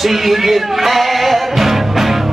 see you get mad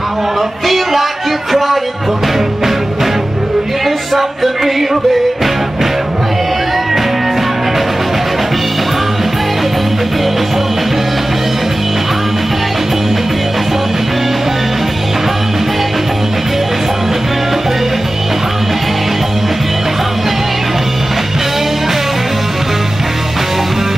I wanna feel like you're crying for me Give me something real baby.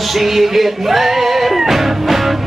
wanna see you get mad.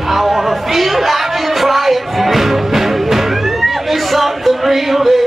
I wanna feel like you're crying. for me. Give me something real. Baby.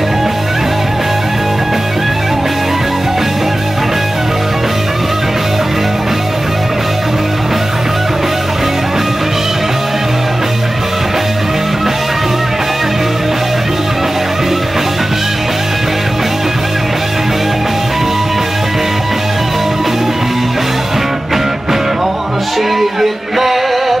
get mad.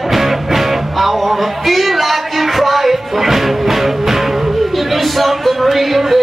I wanna feel like you're crying for me. You do something real